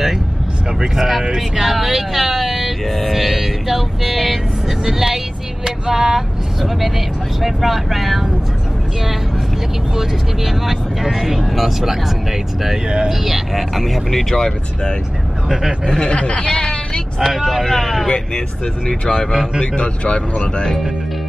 today? Discovery Cove. Discovery Discovery Cove, Yay. see the dolphins, and the lazy river. Swim in it, swim right round. Yeah, looking forward to it. It's going to be a nice day. Nice relaxing day today. Yeah. Yeah. Yeah, and we have a new driver today. Yeah, Luke's driver. Witness, there's a new driver. Luke does drive on holiday.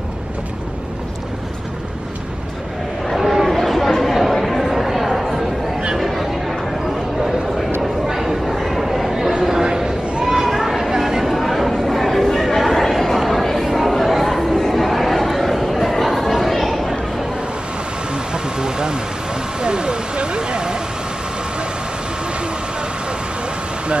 No.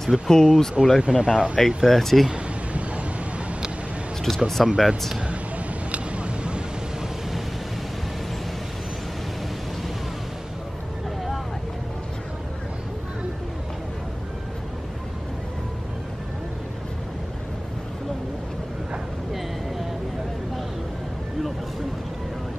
So the pools all open about 8.30. It's just got some beds.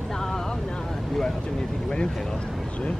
No, no. You went, I didn't even think you went in here last time, did you?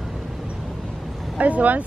Oh, is the one stingray thing? No, I don't think we went in there last. I see. So they're happy because they've just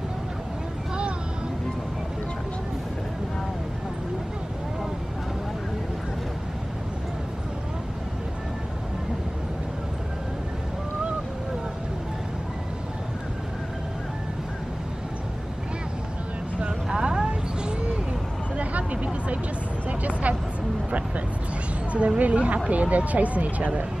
just they just had some breakfast. So they're really happy and they're chasing each other.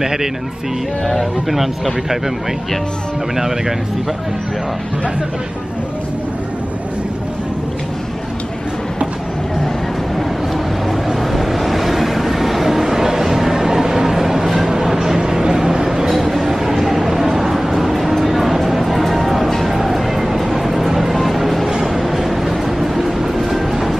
Going to head in and see, uh, we've been around Discovery Cove, haven't we? Yes. And we're now going to go and see breakfast. We are.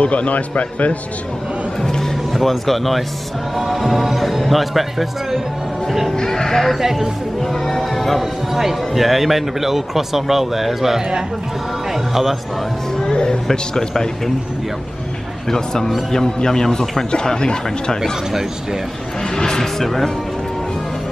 All got a nice breakfast. Everyone's got a nice, nice breakfast. Yeah, you made a little croissant roll there as well. Oh, that's nice. Richard's got his bacon. Yep. We've got some yum yum yums or French toast. I think it's French toast. Toast, yeah. With some syrup.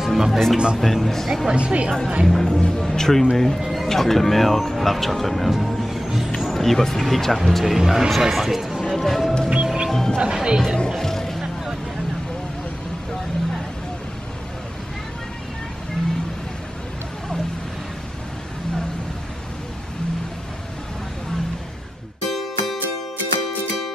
Some muffins. Some muffins. They're quite sweet, aren't they? TruMoo. Chocolate TruMoo. milk. Love chocolate milk. You got some peach apple tea. and Peach iced tea.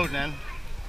cold then.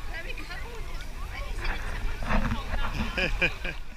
Very cold.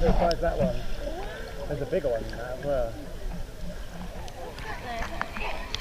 Besides that one, there's a bigger one than that as well.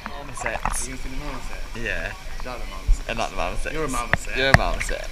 Marmosets. You see the marmoset. Yeah. Is that the marmoset? And not the marmosets. You're a marmoset. You're a marmoset.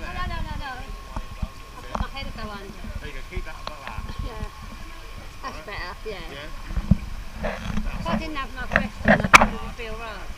No, no, no, no. I've got my head to go under. There you go, keep that above that. Yeah. That's better, yeah. Yeah? If I didn't have my question, I probably would feel right.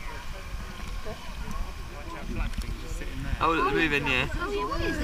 Watch out, black thing just sitting there. Oh, look, they're moving, yeah. Oh, yeah, what is it?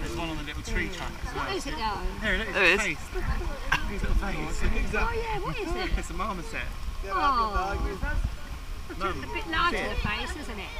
There's one on the little tree trunk as well. What is it though? Here, look, There it his is. face. His little face. Oh, yeah, what is it? It's a marmoset. Oh. It's a bit larger the face, isn't it?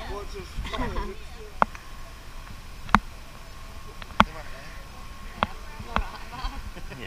It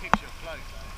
keeps you afloat though.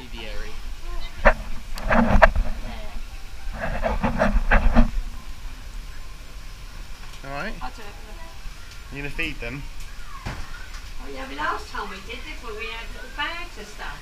Aviary. Alright? You gonna feed them? Oh, yeah, but last time we did this, when we had little bags of stuff.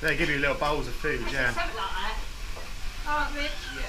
They give you little bowls of food, yeah. Something like that. All right, Rich. Here,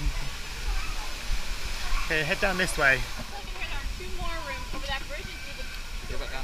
head down this way. two more rooms over that bridge is the, Go back down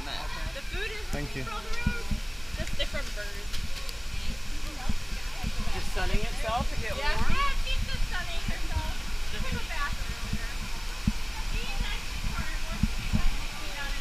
there. the food is Thank you. across the road. Just different birds. Just sunning itself to get Yeah, warm. yeah, she's just sunning herself. She took a bath earlier. She's actually part of what she's clean out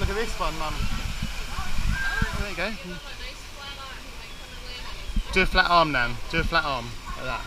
Look at this one, Mum. There you go. Do a flat arm now. Do a flat arm. Like that.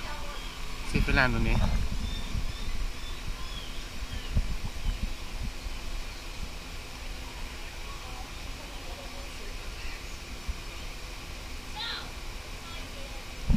See if it land on you.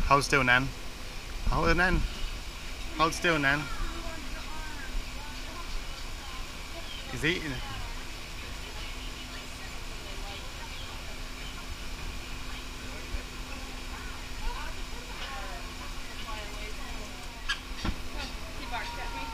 Hold still, Nan. Hold it, Nan. Still, Nan. He's eating barked at me.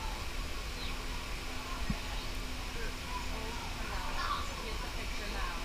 Get the picture now.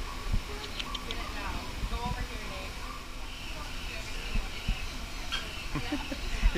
Get it now. Go over here, Nate. You've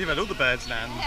had all the birds, Nan. Here, you want to try,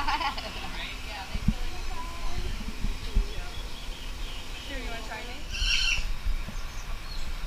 Nate?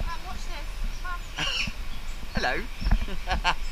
Mom, watch this. Mom. Hello.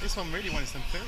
This one really wanted some food.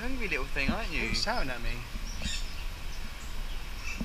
Hungry little thing, aren't you? He's shouting at me.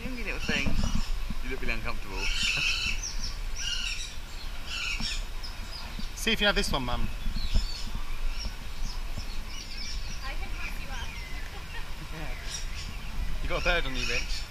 Hungry little thing. You look really uncomfortable. See if you have this one, Mum. I can help you up. You got a bird on you, Rich?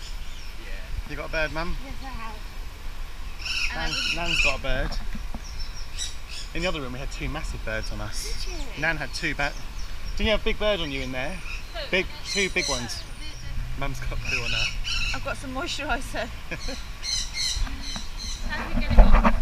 Yeah. You got a bird, Mum? Yes, I have. Nan, Nan's got a bird. In the other room, we had two massive birds on us. Nan had two bat. Didn't you have a big bird on you in there? Big, two big ones. Mum's got two on her. I've got some moisturiser. How do we get it going?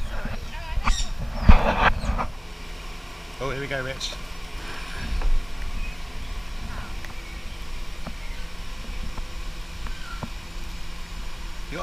Oh, here we go, Rich.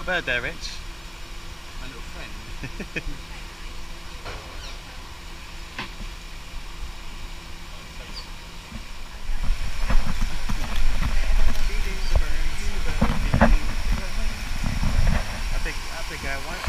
You got bird there, Rich? My little friend. A big, a big one.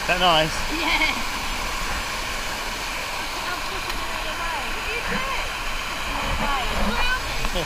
Is that nice? So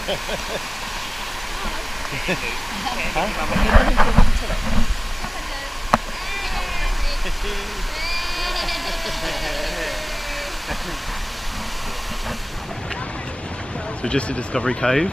we're just at Discovery Cove,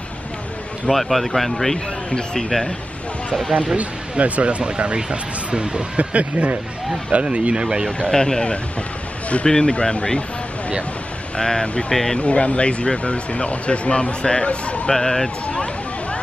right by the Grand Reef. You can just see there. Is that the Grand Reef? No, sorry, that's not the Grand Reef. That's the swimming pool. I don't think you know where you're going. no, no. We've been in the Grand Reef Yeah. And we've been all around the lazy rivers, in the otters, marmosets, birds.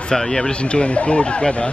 So yeah, we're just enjoying this gorgeous weather.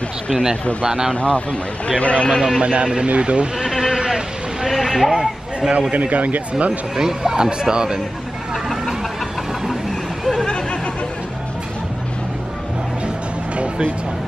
We've just been in there for about an hour and a half, haven't we? Yeah, we're on my, on my nan and a noodle. Yeah. Now we're going to go and get some lunch, I think. I'm starving. Or food time.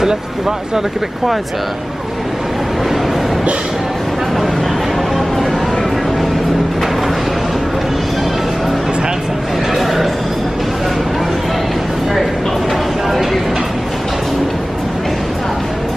The left to the right side look a bit quieter.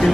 Hi,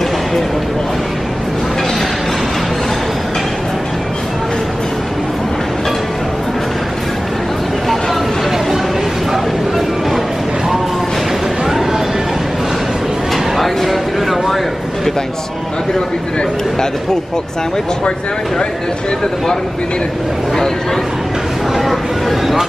good afternoon. How are you? Good, thanks. How can I help you today? Uh, the pulled pork sandwich. Pulled pork sandwich, all right? There's trays at the bottom if you need it. Any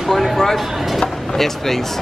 going to fries? Yes, please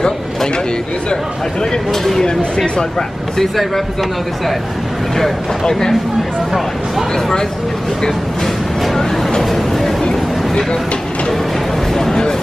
you go. Thank Good. you. Yes, sir. Uh, can I get one of the um, seaside wraps? Seaside wrap is on the other side. Sure. Oh, Okay. it's a prize. This fries? Good. There you go. Good.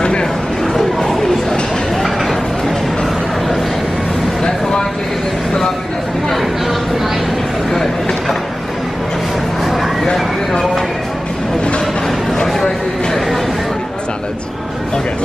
Right now. That's the one chicken that's still up in the Good. You have to do the whole. What's your right to do that? Salad. Okay.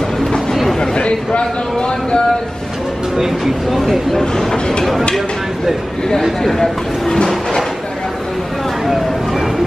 Hey, fries number one, guys. Thank you. You have a nice day. You guys.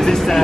Is this, uh,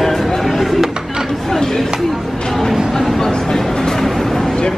you have?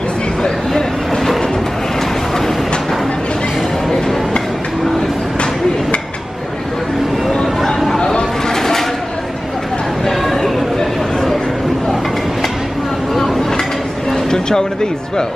Do you want to try one of these as well?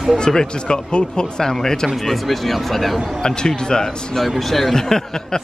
So Rich has got a pulled pork sandwich, haven't you? originally upside down. And two desserts. No, we're sharing. what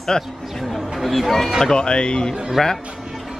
have you got? I got a wrap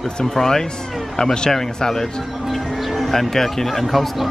with some fries, and we're sharing a salad and gherkin and coleslaw.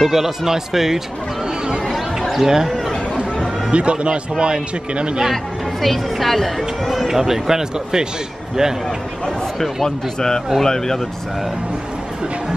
We've got lots of nice food. Yeah. You've got the nice Hawaiian chicken, haven't you? Caesar salad. Lovely. Granna's got fish. Yeah. Spilt one dessert all over the other dessert.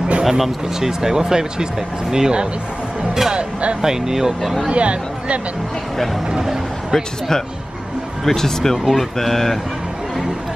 And Mum's got cheesecake. What flavour cheesecake is it? New York. Um, uh, um, Hey, New York one. yeah, lemon. Granna. Rich has put. Rich has spilt all of the.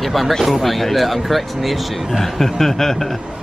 Yeah, but I'm rectifying it. Look, I'm correcting the issue.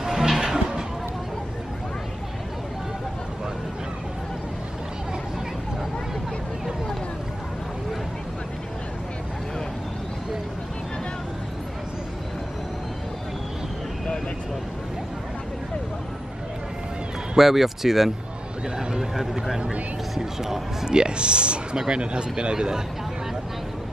Where are we off to then? We're going to have a look over the Grand Reef to see the sharks. Yes. 'Cause my granddad hasn't been over there.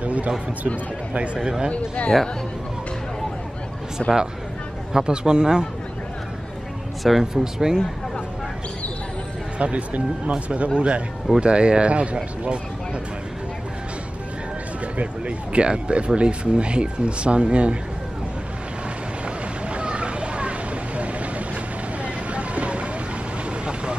So all the dolphin swims taking place over there. Yeah. It's about half past one now. So in full swing Lovely, it's been nice weather all day. all day. The Uh, clouds are actually welcome at the moment. Just to get a bit of relief. get a bit of relief from the heat from the sun. Yeah.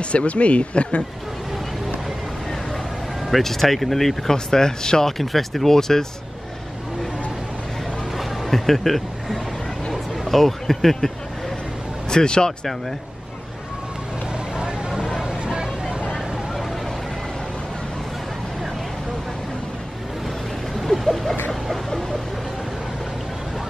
Name. Yes, it was me. Rich has taken the leap across the shark infested waters. oh, see the sharks down there?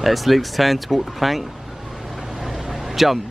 it's Luke's turn to walk the plank. Jump.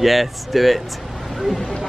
Yes, do it. Jump over there. No.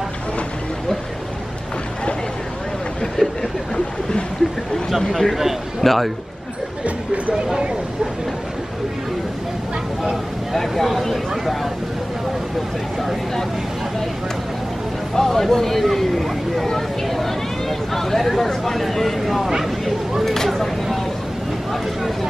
Oh, well, yeah, yeah, yeah. So that is our spine is moving on. She is moving to something else. I'm just using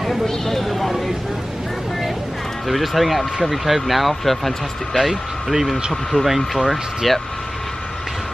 ambush predator on nature. So we're just heading out of Discovery Cove now after a fantastic day. Believe in the tropical rainforest. Yep.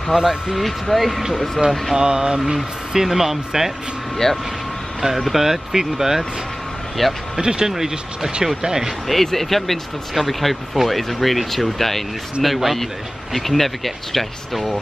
Highlight for you today? What was the... Um, seeing the marmoset, Yep. uh, the bird, feeding the birds. Yep. It's just generally just a chilled day. It is, if you haven't been to the Discovery Cove before, it is a really chill day and there's no way you, lovely. you can never get stressed or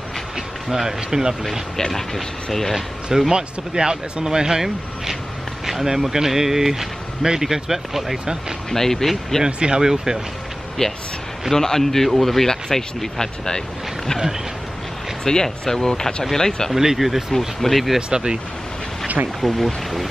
No, it's been lovely. get knackered. So yeah, So we might stop at the outlets on the way home, and then we're going to maybe go to Epcot later. maybe. We're going Yeah. to see how we all feel. Yes. We don't want to undo all the relaxation we've had today. so yeah, so we'll catch up with you later. And we'll leave you with this waterfall. We'll leave you this lovely tranquil waterfall.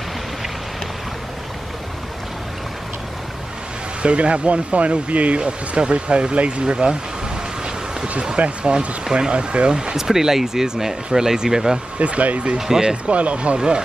So we're going to have one final view of Discovery Cove, Lazy River, which is the best vantage point I feel. It's pretty lazy, isn't it, for a lazy river? It's lazy. Yeah. It's quite a lot of hard work.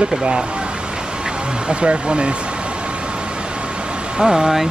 Look at that. That's where everyone is. Hi.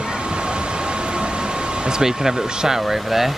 That's where you can have a little shower over there.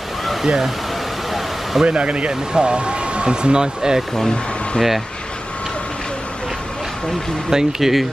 Yeah. And we're now going to get in the car. And some nice aircon. Yeah. Thank you.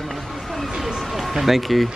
Thank you.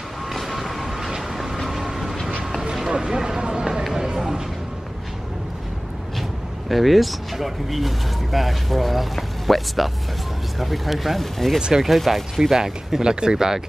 There he is. I've got a convenient plastic bag for our Wet stuff. Discovery Cove brand. And you get Discovery Cove bag. Free bag. We like a free bag.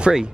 Free.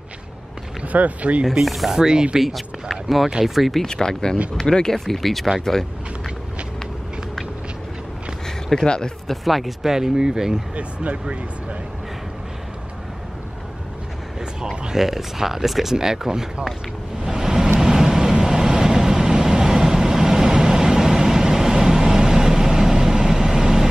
I prefer a free beach bag. Free beach. plastic bag. Well, okay, free beach bag then. We don't get a free beach bag though. Look at that. The, the flag is barely moving. It's no breeze today. It's hot. Yeah, it's hot. Let's get some aircon.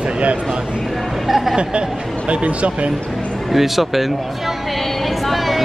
Okay, yeah, it's nice. They've been shopping. You've been shopping?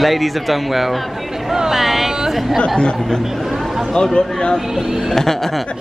Ladies have done well. Oh, God, yeah.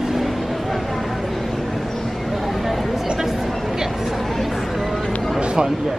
Yeah.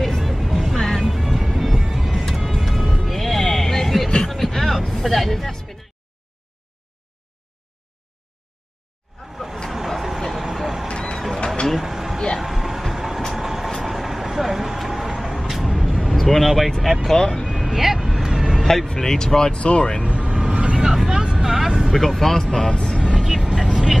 Hopefully to ride Soaring. Have you got a fast pass? We got fast pass. Did you? Excuse me.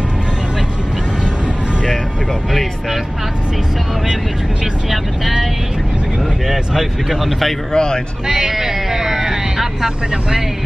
Wait till you finish. Yeah, we got police Yeah, there. Fast pass to see Soaring, which we missed the other day. Oh, yeah, so hopefully get on the favourite ride. Favourite Up, up and away.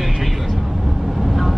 Oh,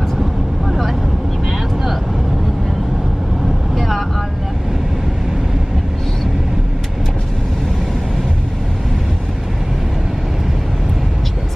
look, I think Minnie Mouse, look. Yeah, I'll, uh,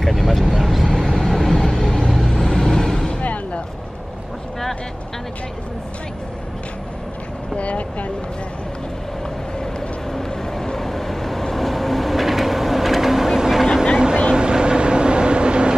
Can you imagine that? there, look. What about it? Alligators and snakes. Yeah, I can,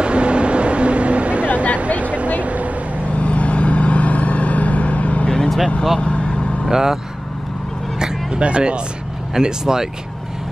We've been on that beach, haven't we? Going into Epcot, Uh, the best and part. it's and it's like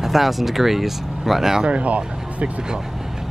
a thousand degrees right now. very hot. Six o'clock.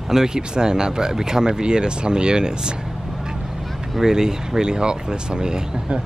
I know we keep saying that, but we come every year this time of year, and it's really, really hot for this time of year.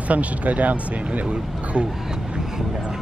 The sun should go down soon and it will cool, cool down.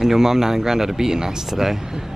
And your mum, nan, and granddad are beating us today.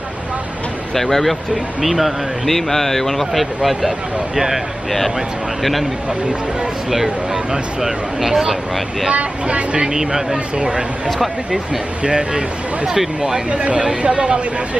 So where are we off to? Nemo. Nemo, one of our favourite rides at Epcot. Yeah. Yeah. Can't wait to ride it. You're not going to be quite pleased with a slow ride. Nice slow ride. Nice slow ride, yeah. Let's do Nemo then Soaring. It's quite busy, isn't it? Yeah, it is. There's food and wine, so that's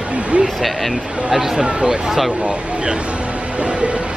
it. And as you said before, it's so hot. Yes.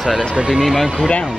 So let's go do Nemo and cool down.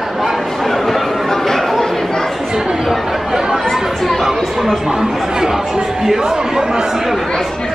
fifty-five the hour. Aircon. con las manos, brazos, pies, piernas y aletas y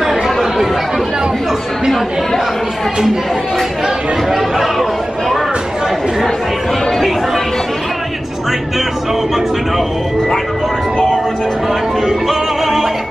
Science is right there, so much to know. Aboard explorers, it's time to go.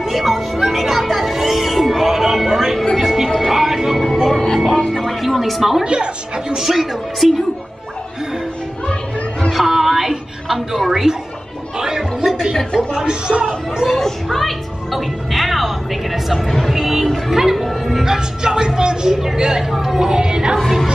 Nemo's swimming out the sea! Oh, don't worry, just keep your eyes open for you only smaller? Yes, have you seen him? Seen who? I'm Dory. I am looking for my son. Right. Okay, now I'm thinking of something pink, kind of. That's jellyfish. You're good. And I'll think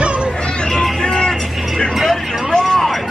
Get ready to ride.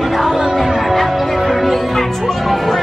And all of them are out there for me. That's what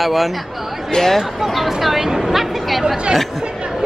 that right, that one? Yeah? I thought I was going back again, but then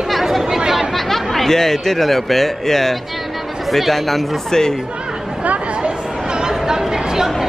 that was a bit going back that way. Yeah, it did a little bit, yeah. And then there's a Bit down down to the sea.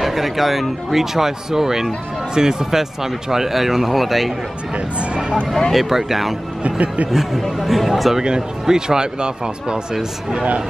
We're gonna go and retry soaring, seeing it's the first time we tried it earlier on the holiday. It broke down. so we're gonna retry it with our fast passes. Yeah,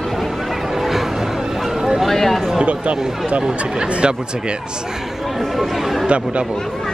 oh, We've got double double tickets. Double tickets. Double double.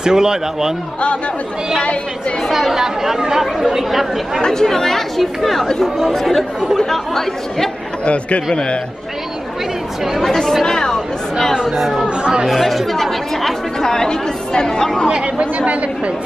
Still like that one? Oh, that was amazing. So lovely. I loved it. We loved it. And you know, I actually felt as if I was going to fall out my chair. That was good, wasn't it? Really, really true. The smell, the smell. Especially when they went to Africa and you could stand on there and when.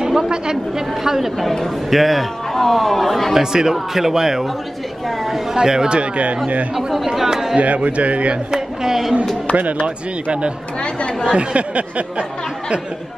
And what about them, them polar bears? Yeah. Oh, And see the killer whale. I want to do it again. Yeah, we'll do it again. Yeah. Oh, go. Yeah, we'll do it again. Do it again. Grandad liked it, didn't you, Grandad? Granddad liked it.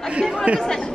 I think what is it?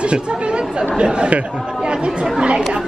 Did she tuck her legs up? Yeah, I did tuck my legs up.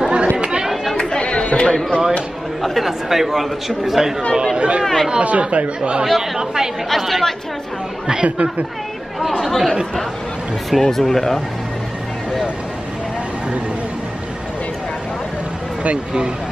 Your favourite ride? I think that's the favourite one of the trip. Favourite ride. What's your favourite ride? my favourite. I still like Terra Tower. That is my favourite. The floor's all lit up. Yeah. Thank you.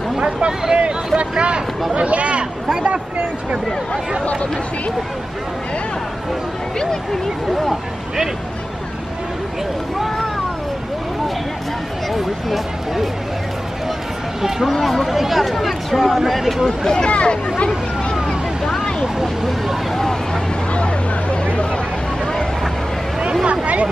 mais Vai pra frente, pra cá. Yeah. Vai da frente, Gabriel. Yeah.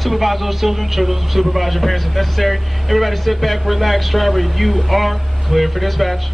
Supervise those children, children supervise your parents if necessary. Everybody sit back, relax, driver. You are clear for dispatch.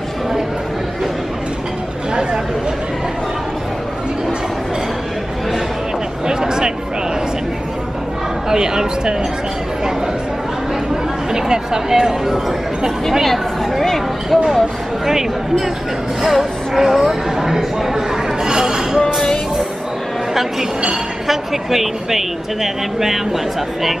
Country, country green beans, and they're them round ones, I think.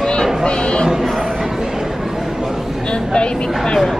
Green beans and baby carrot.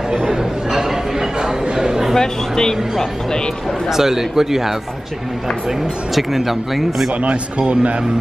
Fresh steamed broccoli. So Luke, what do you have? Chicken and dumplings. Chicken and dumplings. And we've got a nice corn um,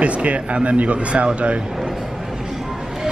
biscuit, and then you've got the sourdough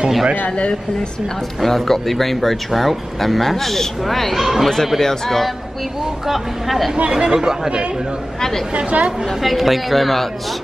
cornbread. Yeah, look, and some nice And I've got the rainbow trout and mash. That looks great. And what's everybody else got? Um, we've all got haddock. We've got haddock. Haddock, Kesha. Thank you Thank you very much.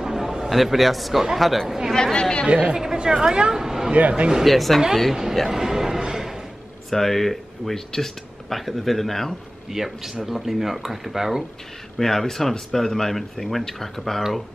And everybody else has got haddock. Yeah. Take a picture, are you? Yeah, thank you. Yes, thank you. Yeah. So we're just back at the villa now. Yep, we just had a lovely meal at Cracker Barrel. We have. It's kind of a spur of the moment thing. Went to Cracker Barrel.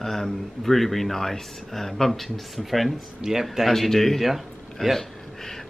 Um, really, really nice. Uh, bumped into some friends. Yep, as you do. Yeah. As, Yep.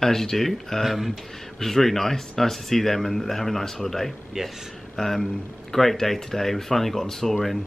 as you do. Um, which was really nice. Nice to see them and they're having a nice holiday. Yes. Um, great day today. We finally got on Soarin'.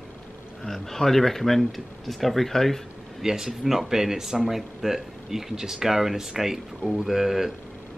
Um, highly recommend Discovery Cove. Yes, if you've not been, it's somewhere that you can just go and escape all the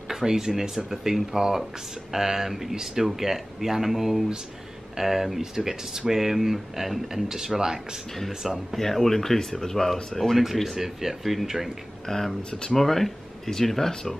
craziness of the theme parks, um, but you still get the animals, um, you still get to swim and, and just relax in the sun. Yeah, all inclusive as well. So All inclusive, yeah, food and drink. Um, so tomorrow is Universal.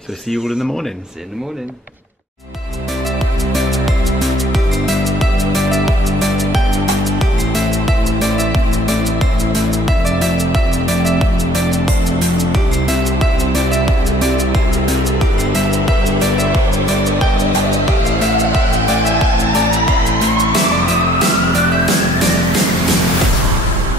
So see you all in the morning. See you in the morning.